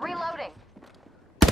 Reloading. Then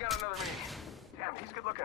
got another me. Damn, he's good looking.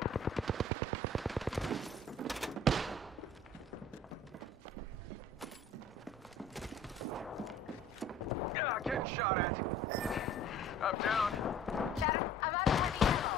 Yeah, getting shot at. I'm down. Shatter, I'm out of heavy ammo.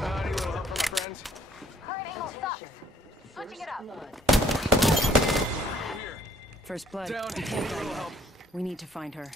Uh, I need a little help from my friends. Current angle sucks. Switching it up. Here. First blood. Down. We Need can't a die little yet. help. We need to find her.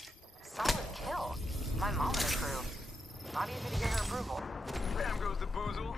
Solid kill. My monitor crew. Not easy to get her approval. Bam goes the boozle.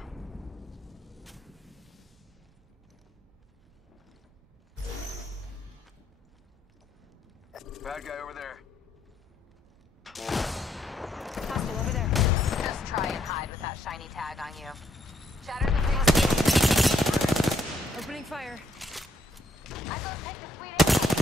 Bad guy over there. Hostile over there. Just try and hide with that shiny tag on you. Shatter the thing. Opening fire. I go take the sweet ammo.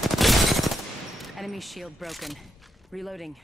Enemy shield broken. Reloading.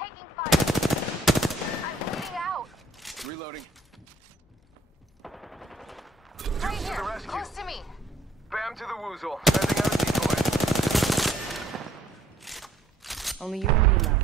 Taking fire. I'm bleeding out. Reloading. Right here. rescue. Close to me. Bam to the woozle. Sending out a decoy. Only you and me left.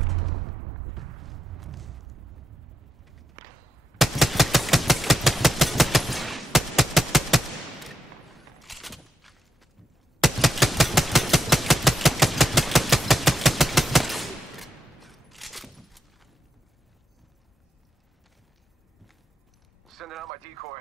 My decoy.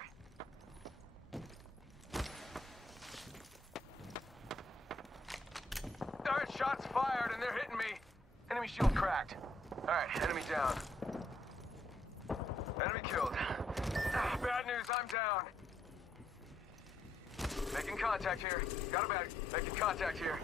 Alright, shots fired and they're hitting me. Enemy shield cracked. Alright, enemy down. Enemy killed. Ah, bad news, I'm down. Making contact here. Got a bag. Making contact here.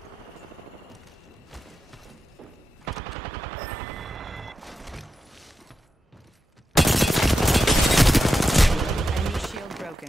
Enemy shield broken.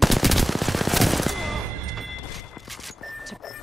Took-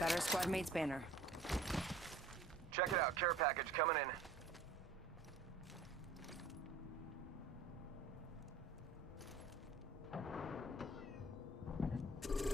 Mate's banner. Check it out. Care package coming in.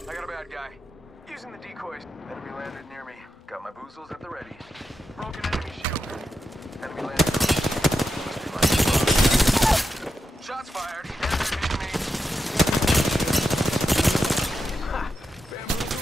I got a bad guy. Using the decoys. Enemy landed near me. Got my boozles at the ready. Broken enemy shield. Enemy landed. Shots fired. Enemy hitting me. Ha! Bamboozle,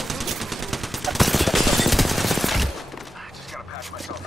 I just gotta patch myself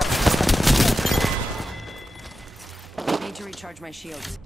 up. Need to recharge my shields.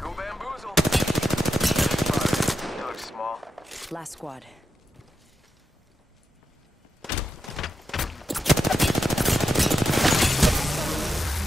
Go bamboozle. Spotted. He looks small. Last squad. I'm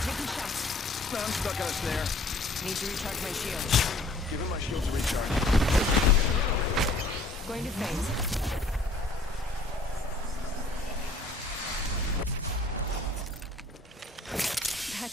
taking shots. I'm stuck in a snare. Need to recharge my shield. Give him my shield to recharge. Going to phase.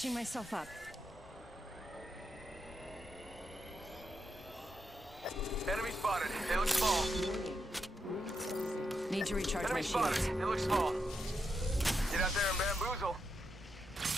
Patching myself up. Enemy spotted. They look small. Need to recharge my Enemy shield. spotted. They look small. Get out there and bamboozle.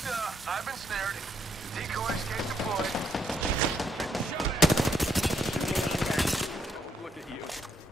Uh, I've been snared. Decoy escape deployed. Look at you.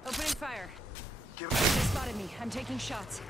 Opening fire. Give They spotted me. I'm taking shots.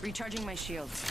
Recharging my shields.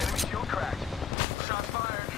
Enemy shield cracked. Shots fired.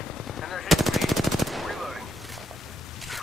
And they're hitting me. Reloading.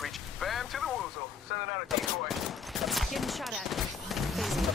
Reach. Bam to the woozle. Sending out a decoy. Getting shot at. Phasing.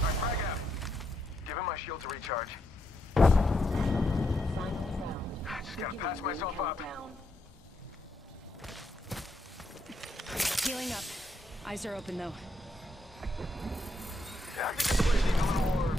Alright, frag out. Give him my shield to recharge. Final. I just gotta patch myself up. Countdown. Healing up. Eyes are open though. Yeah, I think this place needs a little more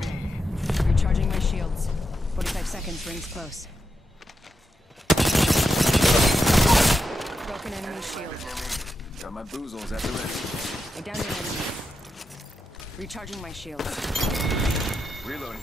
me. Recharging my shields. 45 seconds, rings close. Broken enemy shield. Got my boozles at the ready. I downed an enemy. Recharging my shields. Reloading.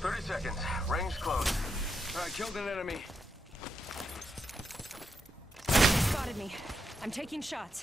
30 seconds. Range close. I killed an enemy. Spotted me. I'm taking shots.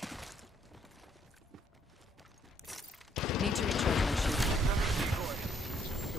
Need to recharge my shield.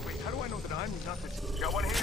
Wait, how do I know that I'm not. Got one here.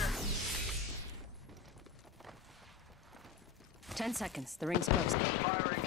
Ten seconds. The ring's closed. Firing.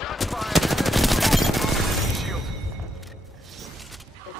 Shots fired.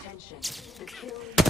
Attention. The kill...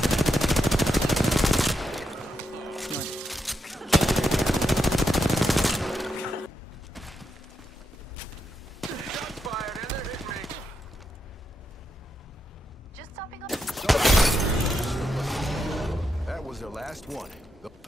their last one.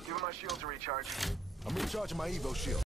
Give him my shield to recharge. I'm recharging my Evo shield.